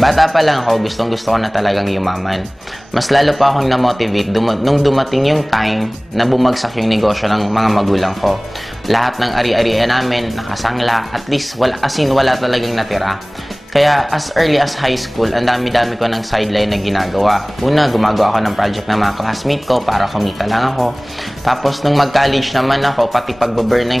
Bata pa lang ako, gustong gusto ko na talagang yumaman. Mas lalo pa akong na-motivate dum- nung dumating yung time na bumagsak yung negosyo ng mga magulang ko. Lahat ng ari-arian namin, nakasangla, at least wala, as in, wala talagang natira. Kaya as early as high school, ang dami-dami ko ng sideline na ginagawa. Una, gumagawa ako ng project ng mga classmate ko para kumita lang ako. Tapos nung mag-college naman ako, pati pagbaburn ng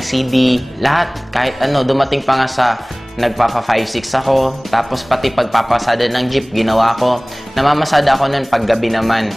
CD, lahat, kahit ano, dumating pa nga sa nagpapa 5-6 ako. Tapos pati pagpapasada ng jeep, ginawa ko. Namamasada ako nun paggabi naman.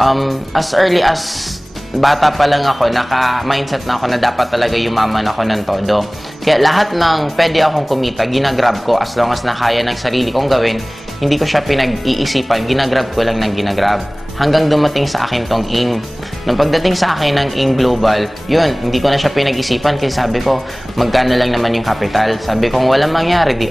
Um, as early as bata pa lang ako, naka-mindset na ako na dapat talaga yumaman ako ng todo. Kaya lahat ng pwede akong kumita, ginagrab ko as long as nakaya ng sarili kong gawin. Hindi ko siya pinag-iisipan, ginagrab ko lang ng ginagrab. Hanggang dumating sa akin tong AIM. Nung pagdating sa akin ng AIM Global, yun, hindi ko na siya pinag-isipan kasi sabi ko, magkano lang naman yung capital. Sabi ko, kung walang mangyari, di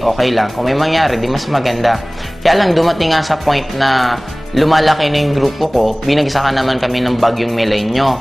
okay lang. Kung may mangyari, di mas maganda. Kaya lang, dumating nga sa point na lumalaki na yung grupo ko, binagsakan naman kami ng bagyong Milenyo.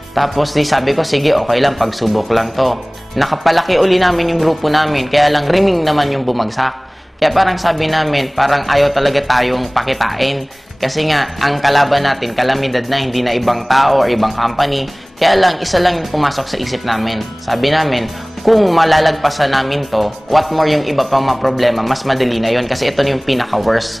Tapos di sabi ko, sige, okay lang, pagsubok lang to. Nakapalaki uli namin yung grupo namin, kaya lang riming naman yung bumagsak. Kaya parang sabi namin, parang ayaw talaga tayong pakitain. Kasi nga, ang kalaban natin, kalamidad na, hindi na ibang tao or ibang company. Kaya lang, isa lang yung pumasok sa isip namin. Sabi namin, kung malalagpasan namin to, what more yung iba pang mga problema, mas madali na yon kasi ito na yung pinaka-worst.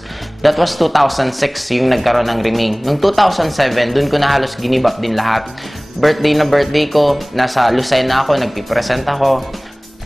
That was 2006 yung nagkaroon ng riming. Noong 2007, dun ko na halos ginibap din lahat. Birthday na birthday ko, nasa Lucena ako, nagpipresent ako.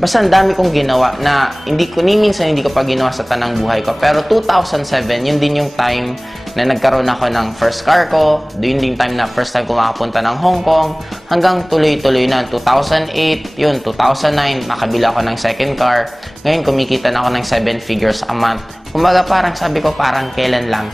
Basta ang dami kong ginawa na hindi ko, ni minsan hindi ko pa ginawa sa tanang buhay ko. Pero 2007, yun din yung time na nagkaroon ako ng first car ko. Yun din time na first time ko makapunta ng Hong Kong. Hanggang tuloy-tuloy na. 2008, yun, 2009, nakabila ako ng second car. Ngayon, kumikita na ako ng 7 figures a month. Kumbaga parang sabi ko, parang kailan lang.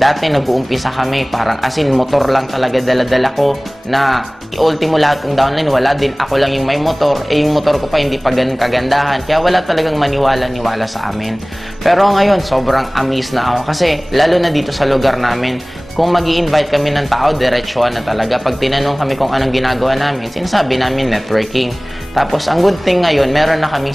Dati nag-uumpisa kami, parang asin motor lang talaga dala-dala ko na ultimo lahat ng downline, wala din. Ako lang yung may motor, eh yung motor ko pa hindi pa ganun kagandahan. Kaya wala talagang maniwala-niwala sa amin. Pero ngayon, sobrang amazed na ako kasi lalo na dito sa lugar namin, kung mag invite kami ng tao, diretsuhan na talaga. Pag tinanong kami kung anong ginagawa namin, sinasabi namin networking. Tapos, ang good thing ngayon, meron na kaming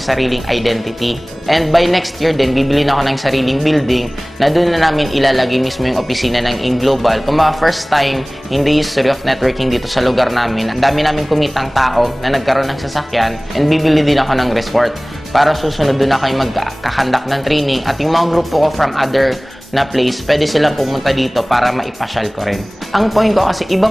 sariling identity. And by next year din, bibili na ako ng sariling building na doon na namin ilalagay mismo yung opisina ng In Global. Kung mga first time in the history of networking dito sa lugar namin, ang dami namin kumitang tao na nagkaroon ng sasakyan and bibili din ako ng resort para susunod doon na kayo magkakandak ng training at yung mga grupo ko from other na place, pwede silang pumunta dito para maipasyal ko rin. Ang point ko kasi iba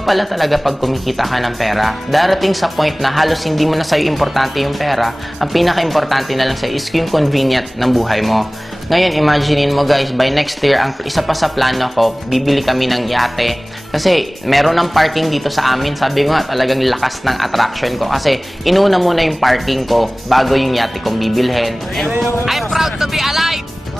pala talaga pag kumikita ka ng pera. Darating sa point na halos hindi mo na sa'yo importante yung pera. Ang pinaka-importante na lang sa'yo is yung convenient ng buhay mo. Ngayon, imaginein mo guys, by next year, ang isa pa sa plano ko, bibili kami ng yate. Kasi meron ng parking dito sa amin. Sabi ko nga, talagang lakas ng attraction ko. Kasi inuna muna yung parking ko bago yung yate kong bibilhin. And I'm proud to be alive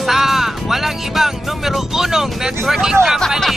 sa walang ibang numero unong networking company.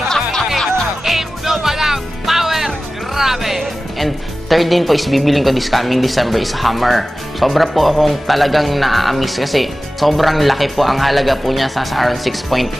Game Global ang power. Grabe. And third din po is bibiling ko this coming December is Hammer. Sobra po akong talagang naa-amaze kasi sobrang laki po ang halaga po niya sa, sa around 6.8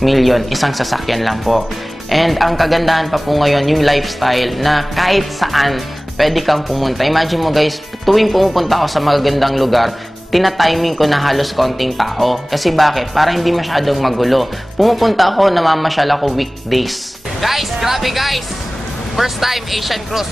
million. Isang sasakyan lang po. And ang kagandahan pa po ngayon, yung lifestyle na kahit saan pwede kang pumunta. Imagine mo guys, tuwing pumupunta ako sa magagandang lugar, tina-timing ko na halos konting tao. Kasi bakit? Para hindi masyadong magulo. Pumupunta ako, namamasyal ako weekdays. Guys, grabe guys. First time Asian Cross.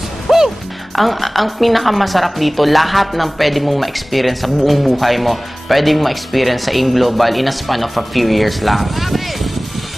Ang, ang pinakamasarap dito, lahat ng pwede mong ma-experience sa buong buhay mo, pwede mong ma-experience sa AIM Global in a span of a few years lang.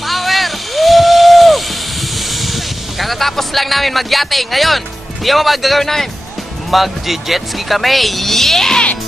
Power. Woo! Katatapos lang namin magyate. Ngayon, di mo ba gagawin namin? Mag-jet ski kami. Yeah!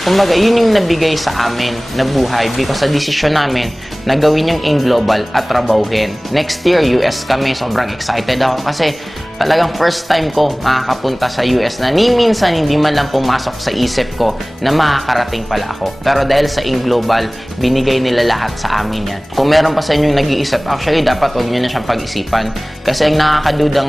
Kumbaga, yun yung nabigay sa amin na buhay because sa desisyon namin na gawin yung AIM Global at trabahuhin. Next year, US kami. Sobrang excited ako kasi talagang first time ko makakapunta sa US na ni minsan hindi man lang pumasok sa isip ko na makakarating pala ako. Pero dahil sa AIM Global, binigay nila lahat sa amin yan. Kung meron pa sa inyong nag-iisip, actually dapat huwag nyo na siyang pag-isipan. Kasi ang nakakaduda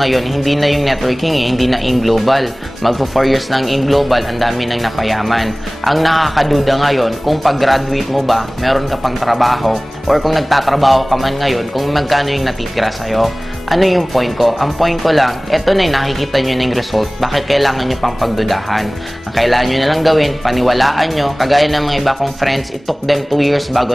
ngayon, hindi na yung networking eh, hindi na AIM Global. Magpo 4 years ang AIM Global, ang dami nang napayaman. Ang nakakaduda ngayon, kung pag-graduate mo ba, meron ka pang trabaho, or kung nagtatrabaho ka man ngayon, kung magkano yung natitira sa'yo. Ano yung point ko? Ang point ko lang, eto na yung nakikita nyo na yung result. Bakit kailangan nyo pang pagdudahan? Ang kailangan nyo na lang gawin, paniwalaan nyo. Kagaya ng mga iba kong friends, it took them 2 years bago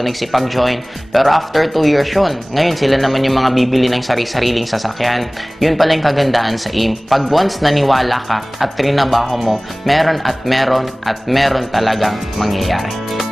nagsipag-join. Pero after 2 years yun, ngayon sila naman yung mga bibili ng sari-sariling sasakyan. Yun pala yung kagandahan sa AIM. Pag once naniwala ka at trinabaho mo, meron at meron at meron talagang mangyayari.